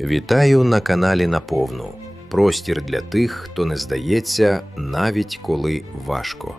Вітаю на каналі Наповну. Простір для тих, хто не здається, навіть коли важко.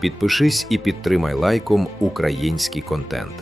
Підпишись і підтримай лайком український контент.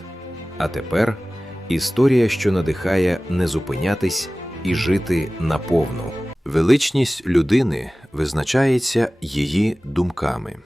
А тепер історія, що надихає не зупинятись і жити наповну. Величність людини визначається її думками.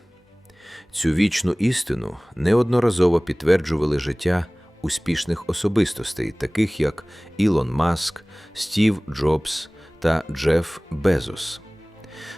Цю вічну істину неодноразово підтверджували життя успішних особистостей, таких як Ілон Маск, Стів Джобс та Джеф Безос.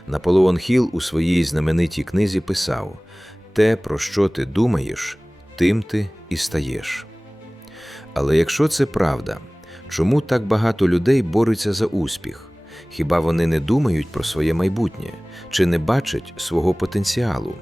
Наполеон Хіл у своїй знаменитій книзі писав: Те, про що ти думаєш, тим ти і стаєш. Але якщо це правда, чому так багато людей борються за успіх? Хіба вони не думають про своє майбутнє чи не бачать свого потенціалу?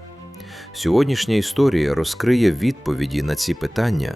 Сьогоднішня історія розкриє відповіді на ці питання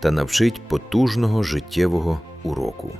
та навчить потужного життєвого уроку.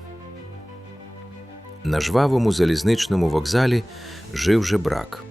На жвавому залізничному вокзалі жив жебрак.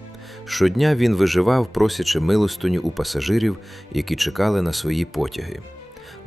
Щодня він виживав, просячи милостиню у пасажирів, які чекали на свої потяги.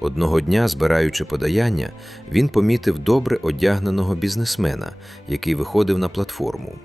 Одного дня, збираючи подаяння, він помітив добре одягненого бізнесмена, який виходив на платформу.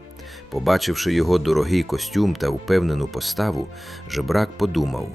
Побачивши його дорогий костюм та впевнену поставу, жебрак подумав: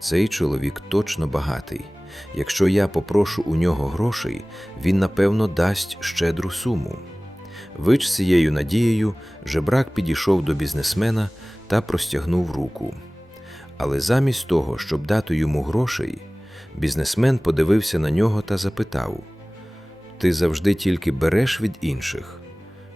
цей чоловік точно багатий. Якщо я попрошу у нього грошей, він напевно дасть щедру суму. Вич цією надією жебрак підійшов до бізнесмена та простягнув руку. Але замість того, щоб дати йому грошей, бізнесмен подивився на нього та запитав: Ти завжди тільки береш від інших?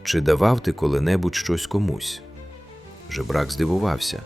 Чи давав ти коли-небудь щось комусь? Жебрак здивувався.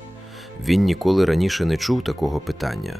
Він ніколи раніше не чув такого питання.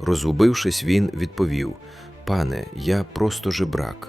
Розгубившись, він відповів: Пане, я просто жебрак.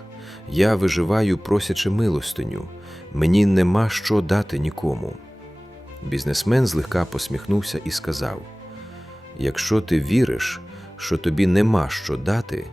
Я виживаю, просячи милостиню. Мені нема що дати нікому. Бізнесмен злегка посміхнувся і сказав: Якщо ти віриш, що тобі нема що дати,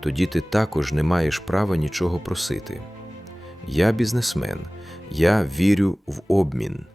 тоді ти також не маєш права нічого просити. Я бізнесмен, я вірю в обмін.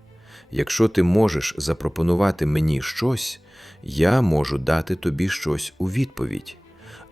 Якщо ти можеш запропонувати мені щось, я можу дати тобі щось у відповідь.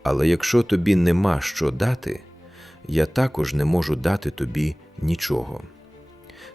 Але якщо тобі нема що дати, я також не можу дати тобі нічого.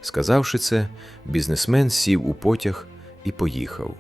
Сказавши це, бізнесмен сів у потяг і поїхав.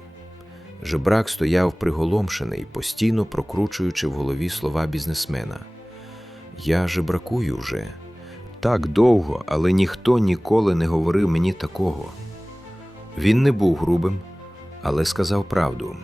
Жебрак стояв приголомшений, постійно прокручуючи в голові слова бізнесмена. Я жебракую вже. Так довго, але ніхто ніколи не говорив мені такого. Він не був грубим, але сказав правду.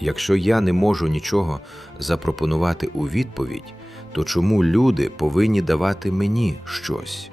Якщо я не можу нічого запропонувати у відповідь, то чому люди повинні давати мені щось?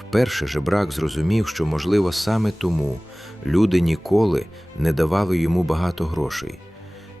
Вперше жебрак зрозумів, що, можливо, саме тому люди ніколи не давали йому багато грошей,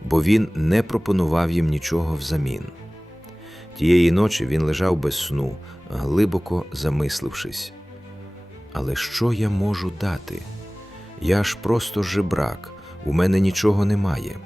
бо він не пропонував їм нічого взамін. Тієї ночі він лежав без сну, глибоко замислившись. Але що я можу дати? Я ж просто жебрак, у мене нічого немає.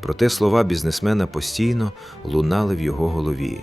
Проте слова бізнесмена постійно лунали в його голові.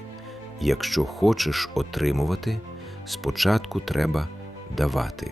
Якщо хочеш отримувати, спочатку треба давати.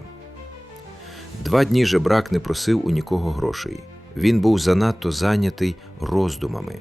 Два дні жебрак не просив у нікого грошей. Він був занадто зайнятий роздумами.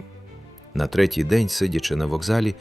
На третій день, сидячи на вокзалі,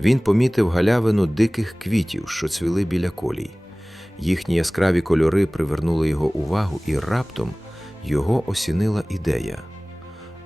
він помітив галявину диких квітів, що цвіли біля колій. Їхні яскраві кольори привернули його увагу, і раптом його осінила ідея.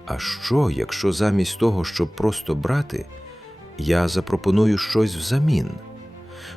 А що, якщо замість того, щоб просто брати, я запропоную щось взамін?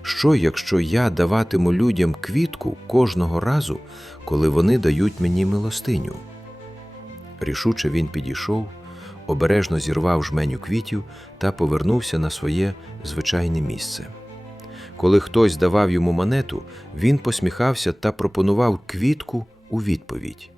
Що, якщо я даватиму людям квітку кожного разу, коли вони дають мені милостиню? Рішуче він підійшов, обережно зірвав жменю квітів та повернувся на своє звичайне місце. Коли хтось давав йому монету, він посміхався та пропонував квітку у відповідь.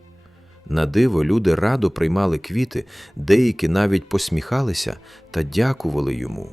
На диво, люди радо приймали квіти, деякі навіть посміхалися та дякували йому.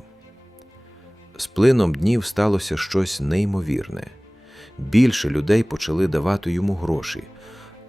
З плином днів сталося щось неймовірне. Більше людей почали давати йому гроші,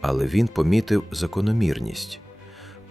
але він помітив закономірність.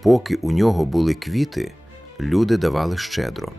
Поки у нього були квіти, люди давали щедро.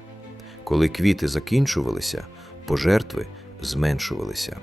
Коли квіти закінчувалися, пожертви зменшувалися.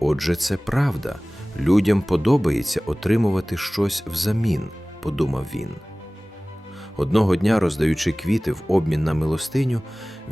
Отже, це правда. Людям подобається отримувати щось взамін, подумав він. Одного дня, роздаючи квіти в обмін на милостиню,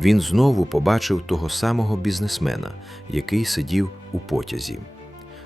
він знову побачив того самого бізнесмена, який сидів у потязі.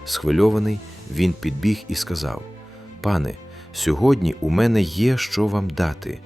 Схвильований, він підбіг і сказав: Пане, сьогодні у мене є що вам дати.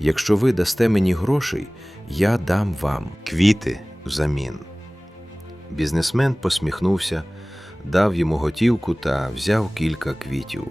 Якщо ви дасте мені грошей, я дам вам. Квіти взамін. Бізнесмен посміхнувся, дав йому готівку та взяв кілька квітів.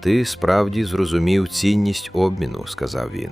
Ти справді зрозумів цінність обміну, сказав він.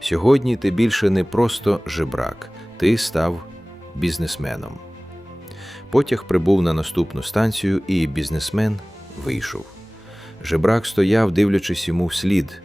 Сьогодні ти більше не просто жебрак, ти став бізнесменом. Потяг прибув на наступну станцію, і бізнесмен вийшов. Жебрак стояв, дивлячись йому вслід.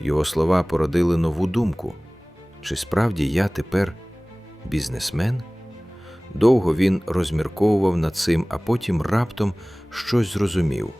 Його слова породили нову думку. Чи справді я тепер бізнесмен? Довго він розмірковував над цим, а потім раптом щось зрозумів.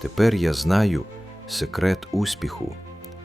Тепер я знаю секрет успіху.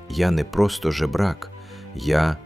Я не просто жебрак, я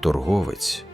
торговець.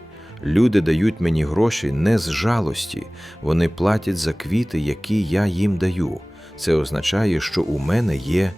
Люди дають мені гроші не з жалості, вони платять за квіти, які я їм даю. Це означає, що у мене є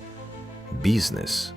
бізнес.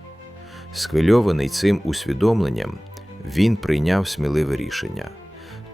Схвильований цим усвідомленням, він прийняв сміливе рішення.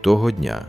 Того дня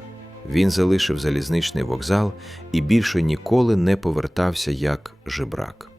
він залишив залізничний вокзал і більше ніколи не повертався як жебрак.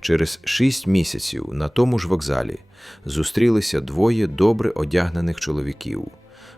Через шість місяців на тому ж вокзалі зустрілися двоє добре одягнених чоловіків.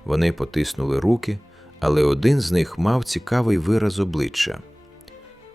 Вони потиснули руки, але один з них мав цікавий вираз обличчя.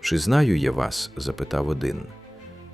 Чи знаю я вас? запитав один.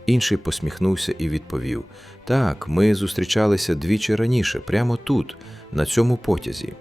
Інший посміхнувся і відповів: Так, ми зустрічалися двічі раніше, прямо тут, на цьому потязі.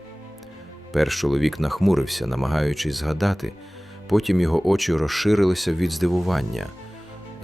Перш чоловік нахмурився, намагаючись згадати, потім його очі розширилися від здивування.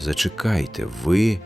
Зачекайте, ви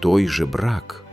той же брак,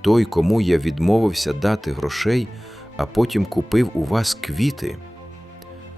той, кому я відмовився дати грошей, а потім купив у вас квіти.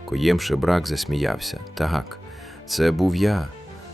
Коєм Шебрак засміявся. Так, це був я,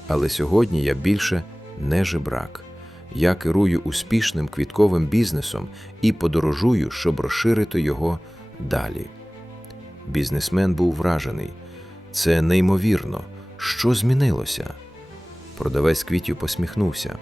але сьогодні я більше не жебрак. Я керую успішним квітковим бізнесом і подорожую, щоб розширити його далі. Бізнесмен був вражений. Це неймовірно. Що змінилося? Продавець квітів посміхнувся.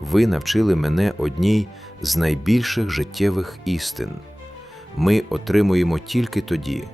Ви навчили мене одній з найбільших життєвих істин. Ми отримуємо тільки тоді,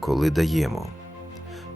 коли даємо.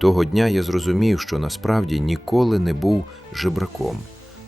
Того дня я зрозумів, що насправді ніколи не був жебраком.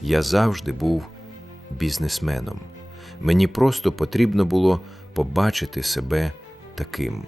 Я завжди був бізнесменом. Мені просто потрібно було побачити себе таким.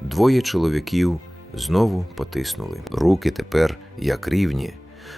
Двоє чоловіків знову потиснули. Руки тепер як рівні,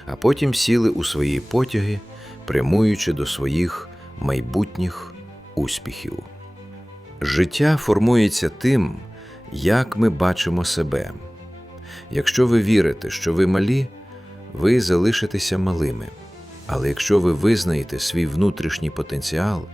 а потім сіли у свої потяги, прямуючи до своїх майбутніх успіхів. Життя формується тим, як ми бачимо себе. Якщо ви вірите, що ви малі, ви залишитеся малими. Але якщо ви визнаєте свій внутрішній потенціал,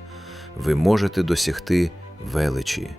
ви можете досягти величі.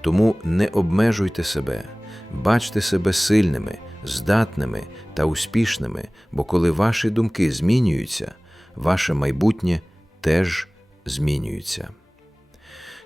Тому не обмежуйте себе, бачте себе сильними, здатними та успішними, бо коли ваші думки змінюються, ваше майбутнє теж змінюється.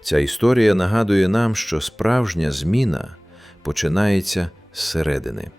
Ця історія нагадує нам, що справжня зміна починається зсередини.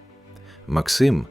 Максим,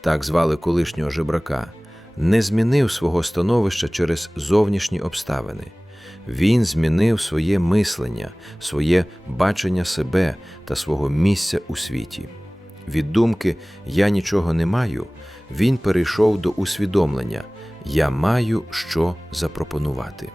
так звали колишнього жебрака, не змінив свого становища через зовнішні обставини. Він змінив своє мислення, своє бачення себе та свого місця у світі. Від думки Я нічого не маю, він перейшов до усвідомлення Я маю що запропонувати.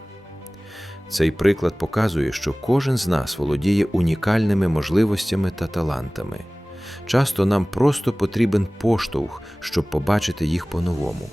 Цей приклад показує, що кожен з нас володіє унікальними можливостями та талантами. Часто нам просто потрібен поштовх, щоб побачити їх по-новому.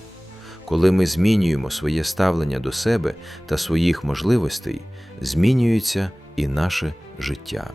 Коли ми змінюємо своє ставлення до себе та своїх можливостей, змінюється і наше життя.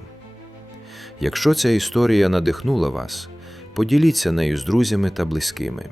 Якщо ця історія надихнула вас, поділіться нею з друзями та близькими.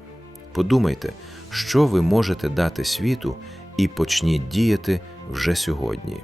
Подумайте, що ви можете дати світу, і почніть діяти вже сьогодні.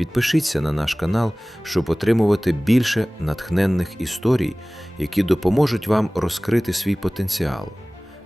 Підпишіться на наш канал, щоб отримувати більше натхненних історій, які допоможуть вам розкрити свій потенціал.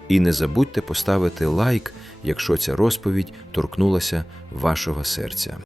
І не забудьте поставити лайк, якщо ця розповідь торкнулася вашого серця.